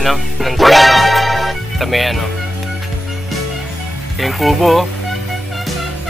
Ano? Nang tula, no? Ito may ano. Yung kubo. oh.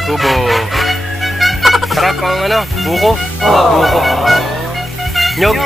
Kubo. Sarap ang ano, buko. Buko. Nyog.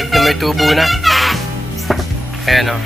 Ito may tubo na. Ayan o.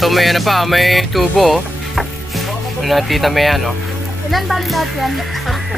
Ito may ano pa, may tubo. oh. Ano tita may ano. Ilan ba lahat yan? Sampo.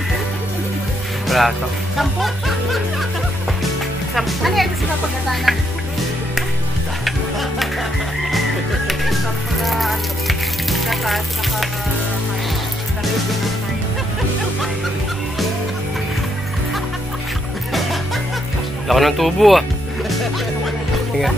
Braso. Sampo? Sampo. Ano yan gusto ka pagkatanan? Laki ng tubo ah. Tingnan.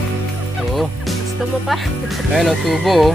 Oo. Gusto mo pa? Ayan ang tubo oh.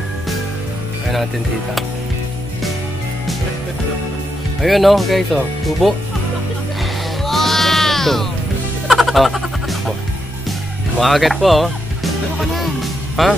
Ayan natin tita. Ayun oh guys oh. Tubo. Wow! Ito. Oh. Makagat po oh. Ha?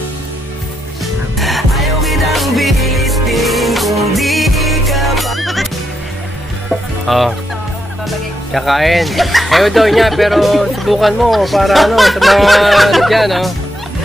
Ayaw kitang bilistin kung di ka pa Oh. Kakain. Ayaw daw niya pero subukan mo para ano sa mga ano dyan oh.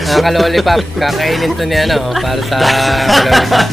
Nakaka-lollipop. Kakainin to ni ano para sa lollipop.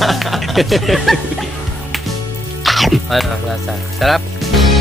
ano, lasa. Sarap.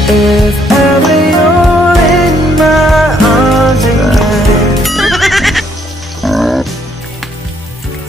If ever you're in my arms again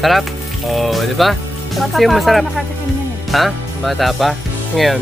Sarap. Oh, di ba? Bata Kasi masarap. Ha? Bata pa? Ngayon.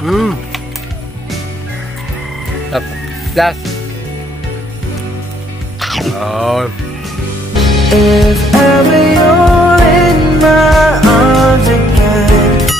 Mmm. Sarap. Last. Oh. If ever you're in my arms again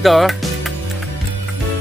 Dito ah.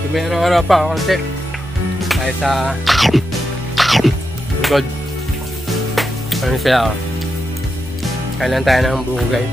Tumira-ara pa ako kasi. Kahit sa... God. Ano sila oh. Kailan tayo ng buko guys.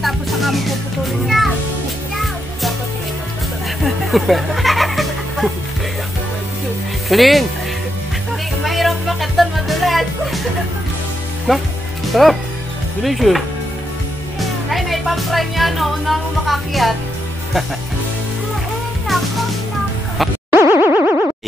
Tapos saka mo puputulin. Kulin! Hindi, mahirap bakit doon madulas. No? Sarap! Delicious! Ay, may pang-prime yan, no? Una mo makakiyat.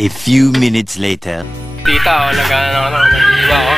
A few minutes later. Tita, oh, nagana ng ano, nag-iwa ko.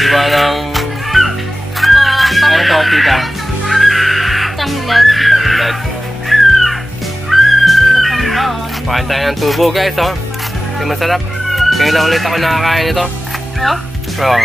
Iwa ng... Ano to, tita? Tanglad. Tanglad. Pakain tayo ng tubo guys, oh. Hindi masarap. Ngayon lang ulit ako nakakain nito. Oh? Oo.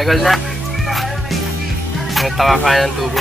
Tagal na. Ngayon ako kakain ng tubo.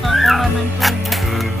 Nakakuha ng tubo. Mm.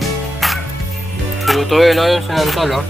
Lutuin, no? Yung sinantol, oh.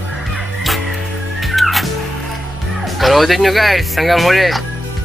Panoodin nyo guys, hanggang huli.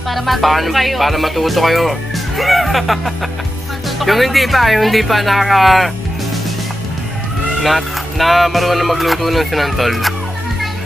Para matuto Paano, kayo. para matuto kayo. Matuto Yung kayo. hindi pa, yung hindi pa nakaka... Na, na marunong magluto ng sinantol.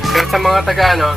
Pero sa mga taga, ano,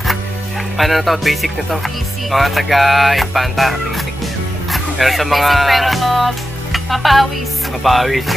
ano na to, basic na to. Basic. Mga taga Infanta, basic na yan. Pero sa mga Basic pero papawis. mapawis.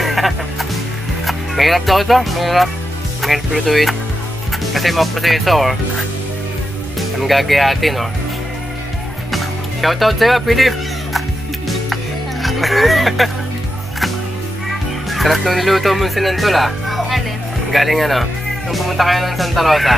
Mahirap daw to, mahirap. Mahirap lutuin. Kasi mga proseso, oh. Ang gagayatin, oh. Shoutout sa'yo, Philip! Sarap nung niluto mong sinantol, ah. Alin? Galing ano, nung pumunta kayo ng Santa Rosa,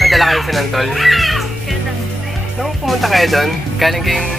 nadala kayo sinantol. Nung pumunta kayo doon, galing kayong...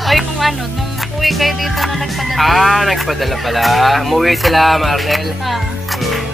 Ay, nung ano, nung uwi kayo dito na nagpadala. Ah, nagpadala pala. Umuwi sila, Marnel. Ah, Hmm.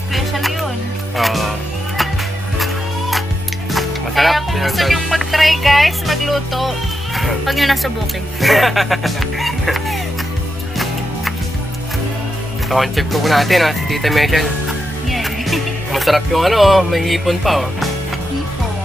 special yun. Oo. Masarap. Kaya kung gusto nyo mag-try guys, magluto, huwag nyo nasubukin. Ito ang chef cook natin, ha, si Tita Michelle. Yan. Masarap yung ano, oh, may hipon pa, oh.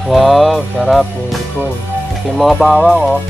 Wow, sarap yung hipon. Ito yung mga bawang, oh.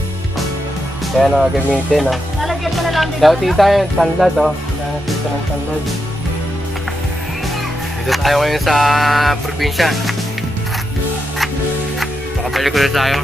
Kaya nakagamitin, ah. Lalagyan mo na lang din. Daw tita yung tanlad, oh. Kaya nakita ng tanlad. Dito tayo ngayon sa probinsya. Balik ulit tayo.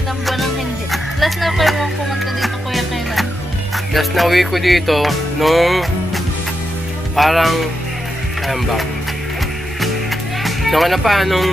Ilang buwan ang hindi. Last na kayo mong pumunta dito, kuya, kailan? Last na uwi ko dito, nung parang, ayun ba? Nung ano pa, nung,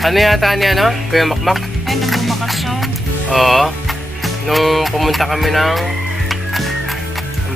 ano yata ni ano? Kuya Makmak? Ay, nagbumakasyon. Oo. Nung pumunta kami ng,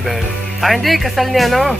ba yun? Ah, hindi, kasal ni ano?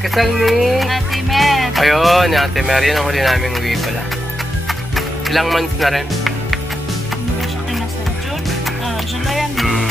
Kasal ni, Ate Met. ayun, ni Ate Mary, ang huli namin uwi pala. Ilang months na rin. Siya kinasal? June? Ah, July yan. Hmm,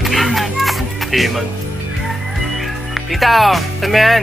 Three months. 3 months. Tita, oh, samayan.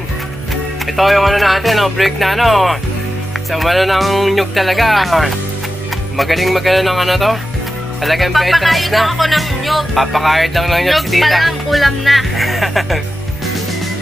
Ito yung ano natin, oh, break na ano. Sa umano ng nyug talaga. Magaling magano ng ano to. Talagang Papakain veterans lang na. ako ng nyog. Papakayod lang ng nyug si pa tita. lang, ulam na.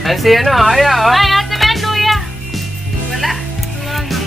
Ano si ano, aya oh. Ay, Ate.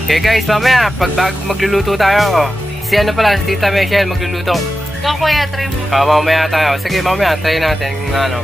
Okay guys, mamaya, pag bago magluluto tayo, oh. Si ano pala, si Tita Michelle magluluto. Ikaw, kuya, try mo. Ah, mamaya tayo. Sige, mamaya, try natin kung ano.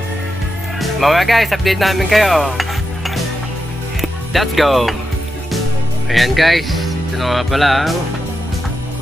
Mamaya guys, update namin kayo. Let's go! Ayan guys, ito na nga pala ang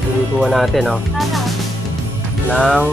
lulutuan natin, oh. Ano? Ng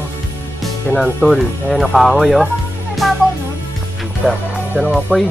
sinantol. Ayan, ang kahoy, oh. Babaw nun? Ito, ito ng apoy.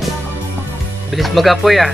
Bilis mag-apoy, ah.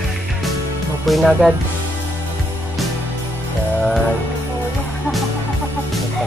Apoy na agad.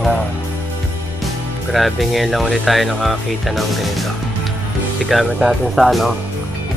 Na. Grabe ngayon lang ulit tayo nakakita ng ganito. Kasi gamit natin sa ano,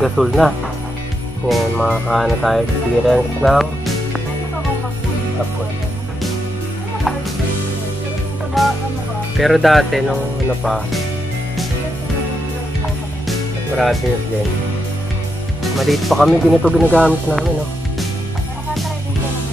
gasol na. Ngayon makakaano tayo experience ng apoy. Pero dati nung ano pa, yun din. Maliit pa kami, ganito ginagamit namin, no?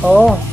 Oo.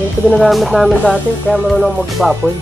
Ganito ginagamit namin dati, kaya marunong magpapoy.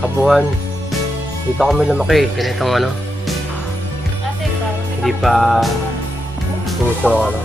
Kabuhan. Dito kami lumaki, ganitong ano. Hindi pa puso ano.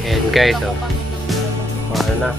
Ayan guys, oh. Ano na.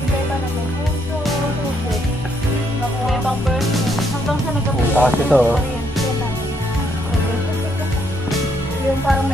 Ang taas ito, oh.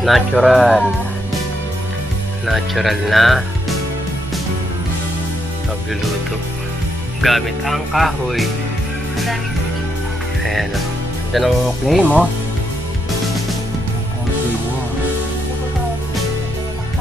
Natural. Natural na pagluluto. Gamit ang kahoy. Ayan o. Ganda ng flame mo.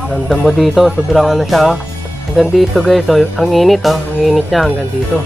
Ganda mo dito. Sobrang ano siya o. Hanggang dito guys o. Ang init o. Ang init niya hanggang dito.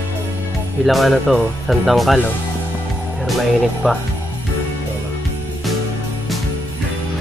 Bilang ano to o. Sandangkal o. Pero mainit pa.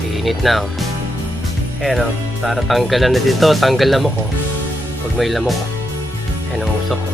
Init na o. Ayan o. Para tanggalan na dito. Tanggal lamok o. Pag may lamok o. Ayan ang usok o.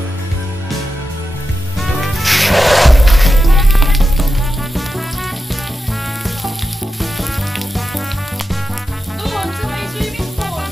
Doon, sa may swimming pool.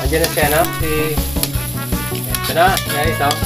Andiyan na siya, no? Si... Ito na, guys, oh.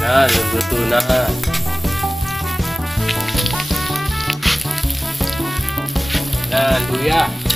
Yan, luluto na. Luya. Luya.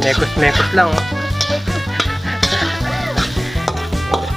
Mekos-mekos lang, oh.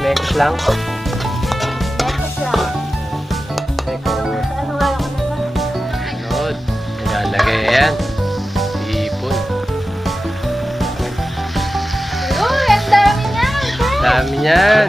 Mekos lang. Mekos. Naman? Load. Nilalagay yan. Ipon. Uy, ang dami niya. Dami yan.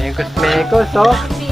Mekos mekos oh.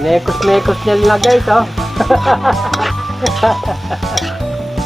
Mekos mekos niya lang guys oh.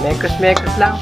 mekos mekos lang.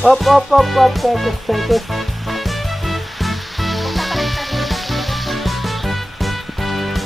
Op op op op mekos mekos.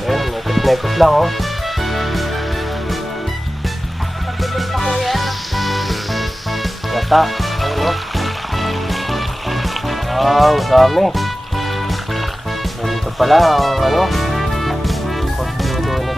Ayan, mekos mekos lang oh. Gata. Ano? Wow, dami. Ganito pala ang ano.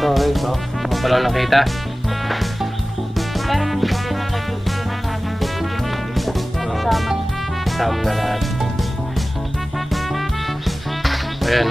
Guys, oh. Ano pala nakita? Parang hindi na dito. Kasama. Kasama na lahat. Ayan.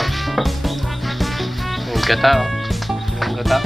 Yung gata, oh. Yung gata.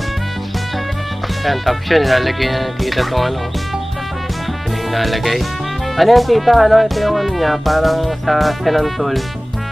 Ayan, tapos yun, nilalagay na dito itong ano, oh. Yun yung nilalagay. May Ano yan tita? Ano? Ito yung ano niya, parang sa sinantol.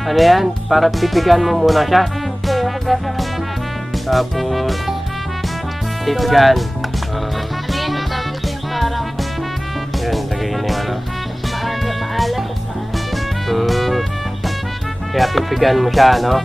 Ano yan? Para pipigan mo muna siya. Tapos, pipigan. Ah, Ano yan, yung yung parang yun, lagay na yung ano. maala, maalat, tapos maalat. Hmm. Kaya pipigan mo siya, no?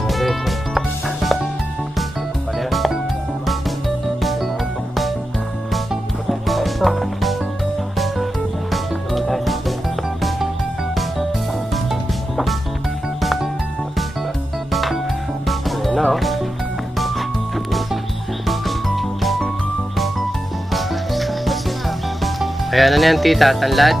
Ayan na yan, tita. Tanlad.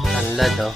Tanlad, oh.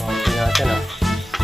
Hindi natin, oh.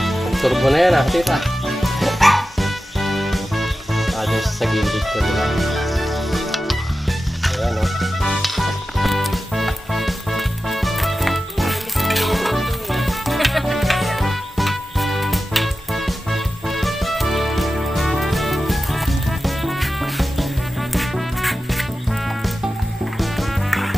Ang turbo na yan, ah, tita. Ah, dun sa gilid ko na. Ayan, oh.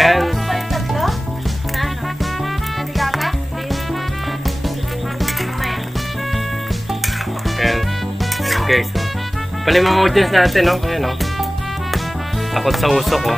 Mamaya. Ayan. Ayan guys. oh. Pala yung mga audience natin, no? Ayan, oh. Takot sa usok, oh.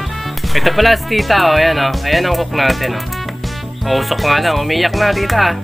Ito pala si tita, oh. Ayan, oh. Ayan ang cook natin, oh. Usok nga lang. Umiyak na, tita.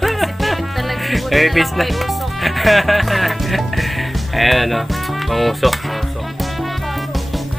Talaga yung buti Eh, na. Ayan, oh. Mangusok, mangusok.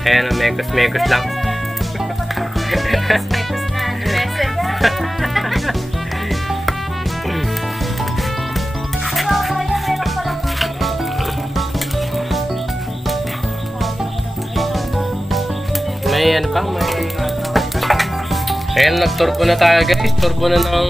Ayan, oh. Mekos-mekos lang. May ano pa, may... Ayan, nag-turbo na tayo, guys. Turbo na ng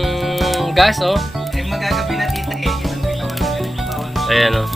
gas, oh. Eh, magagabi na tita eh. Ganito. Ayan, oh.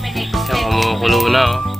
Mekos. kumukulo na, oh.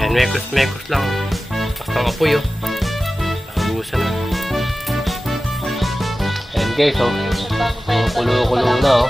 Ayan, mekos-mekos lang. Basta ang apoy, oh. Nakabusan na. Ayan, guys, oh. Kulo-kulo na, oh.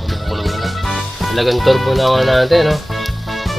Kumukulo na. Talagang turbo na nga natin, oh.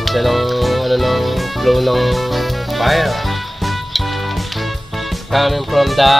Ganda ng, ano, ng flow ng fire. Coming from the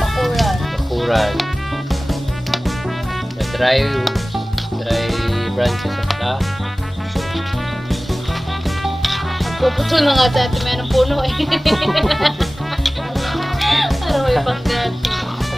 Bakuran. bakuran. The dry, dry branches of the Magpuputol na nga dati may ng puno eh. Ano may panggati?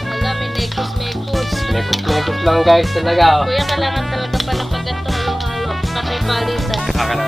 Wala, may nekos-mekos. Mekos-mekos lang guys talaga, oh. Kuya, kailangan talaga pala pag ganito halo-halo. Katay palitan. Saka na.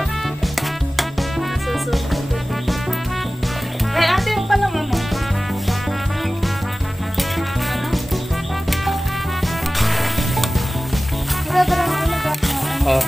Nasusunod. Ay, ate, yung pala mo. Oh.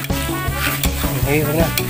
Okay, wala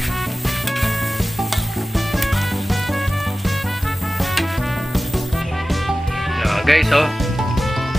guys, oh.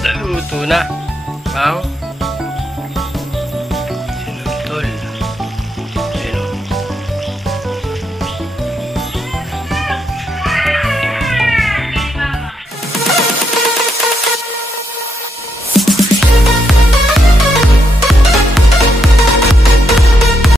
Naluto na. Ang